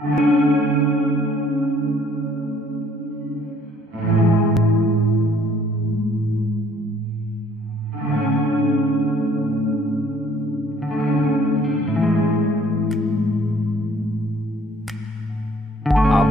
I'll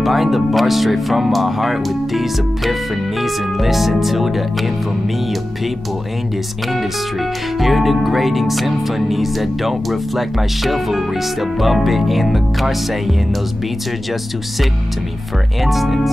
bind the bar straight from my heart with these epiphanies and listen to the infamy of people in this industry. Hear the grating symphonies that don't reflect my chivalry. Still bump it in the car saying those beats are just too sick to me. For instance,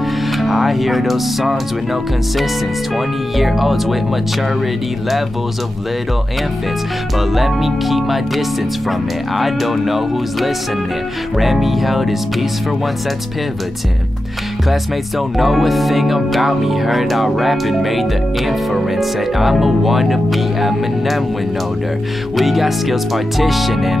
I hear those songs with no consistency. 20 year olds with maturity levels of little infants. But let me keep my distance from it. I don't know who's listening. Remy held his peace for once, that's pivoting. Classmates don't know a thing about me. Heard I rap and made the inference. Said I'm a wannabe Eminem when older. We got skills partitioning.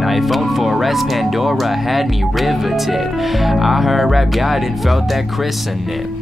iPhone 4S Pandora had me riveted. I heard rap God and felt that christening.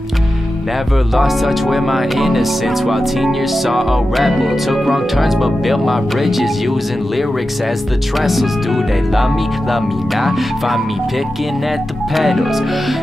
Never lost touch with my innocence while teen years saw a rebel. Took wrong turns but built my bridges using lyrics as the trestles. Do they love me? Love me not? Find me picking at the petals.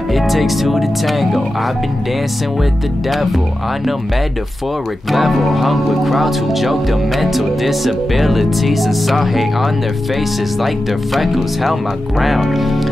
It takes two to tango. I've been dancing with the devil on a metaphoric level. Hung with crowds who joked of mental disabilities and saw hate on their faces like their freckles held my ground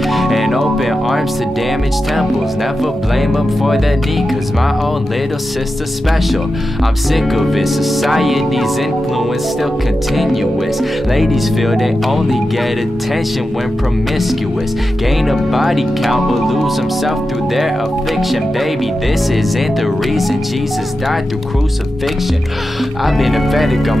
and open arms to damaged temples. Never blame them for that need, cause my own little sister special. I'm sick of it, society's influence still continuous. Ladies feel they only get attention when promiscuous. Gain a body count, but lose himself through their affliction. Baby, this isn't the reason Jesus died through crucifixion. I've been emphatic, I'm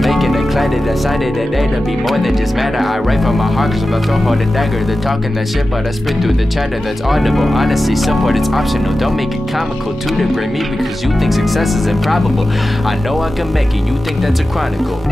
making it clear that I decided that they to be more than just matter. I write from my heart, cause my throat hold a dagger. They're talking that shit, but I spit through the chatter that's audible. Honestly, support it's optional. Don't make it comical to degrade me because you think success is improbable. I know I can make it, you think that's a chronicle.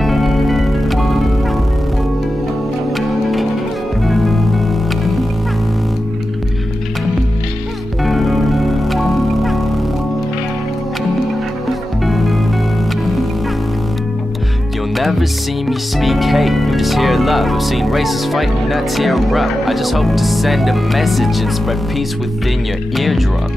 Never see me speak hate, you just hear love. I've seen races fighting, not tear up. I just hope to send a message and spread peace within your eardrum.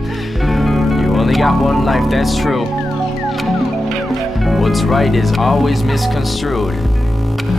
You only got one life, that's true. What's right is always misconstrued.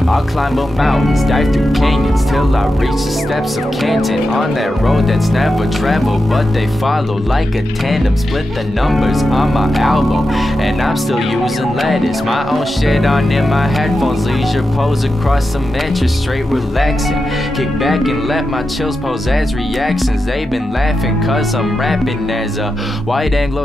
I'll climb up mountains, dive through canyons till I reach the steps of Canton on that road that's never traveled, but they follow like a tandem. Split the numbers on my album, and I'm still using letters. My own shit on in my headphones, leisure pose across the mattress, straight relaxing. Kick back and let my chills pose as reactions. They've been laughing cause I'm rapping as a white Anglo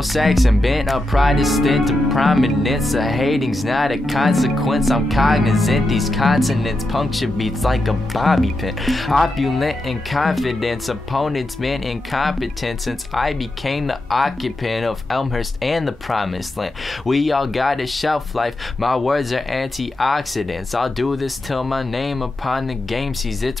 Saxon, bent a Protestant to prominence. A hating's not a consequence, I'm cognizant. These consonants puncture beats like a bobby pin. Opulent in confidence, opponents been incompetent since I became the occupant of Elmhurst and the promised land. We all got a shelf life, my words are antioxidants. I'll do this till my name upon the game sees its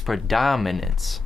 predominance.